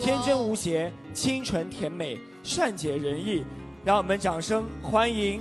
天真无邪，清纯甜美，善解人意。让我们掌声欢迎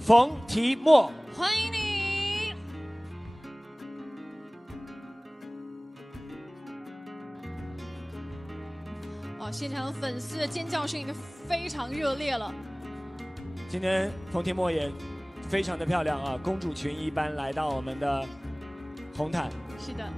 冯提莫。欢迎你！哇，现场粉丝的尖叫声已经非常热烈了。今天冯提莫也非常的漂亮啊，公主裙一般来到我们的红毯。是的。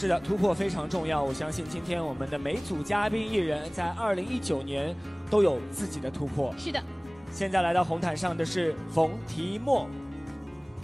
是的，突破非常重要。我相信今天我们的每组嘉宾艺人，在二零一九年都有自己的突破。是的。现在来到红毯上的是冯提莫。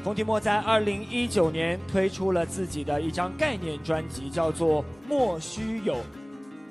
冯提莫在二零一九年推出了自己的一张概念专辑，叫做《莫须有》。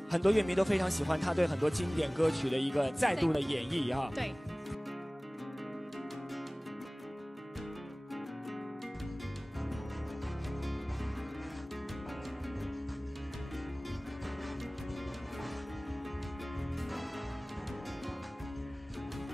很多乐迷都非常喜欢他对很多经典歌曲的一个再度的演绎啊。对。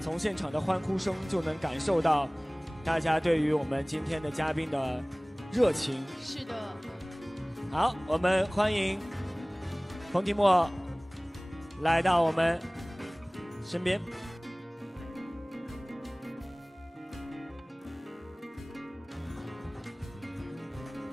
从现场的欢呼声就能感受到，大家对于我们今天的嘉宾的热情。是的。好，我们欢迎冯提莫来到我们身边。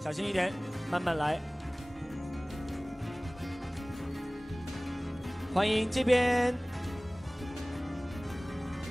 小心一点，慢慢来。欢迎这边。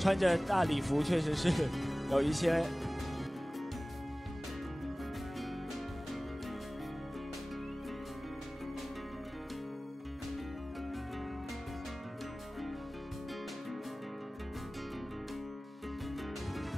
穿着大礼服，确实是 有一些。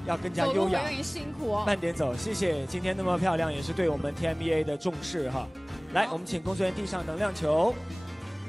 要更加优雅，辛苦哦。慢点走，谢谢。今天那么漂亮，也是对我们 TMBA 的重视哈。来，我们请工作人员递上能量球，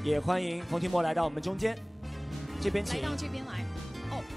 也欢迎冯提莫来到我们中间，这边请。来到这边来。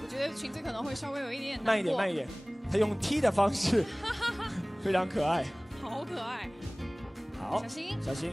我觉得裙子可能会稍微有一点慢一点，慢一点。他用踢的方式，非常可爱。好可爱。好，小心，小心。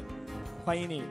欢迎你，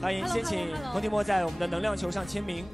欢迎，先请冯提莫在我们的能量球上签名。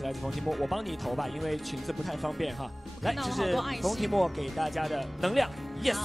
是来自冯提莫，我帮你投吧，因为裙子不太方便哈。来，这是冯提莫给大家的能量。Yes，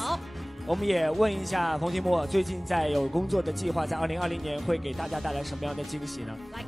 我们也问一下冯提莫，最近在有工作的计划，在二零二零年会给大家带来什么样的惊喜呢？来，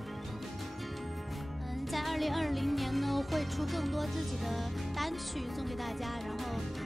嗯，在二零二零年呢，会出更多自己的单曲送给大家，然后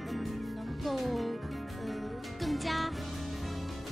嗯，能够呃更加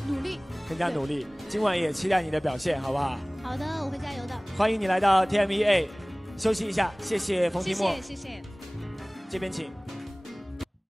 努力，更加努力。今晚也期待你的表现，好不好？好的，我会加油的。欢迎你来到 TMEA，休息一下，谢谢冯提莫，谢谢谢谢，这边请。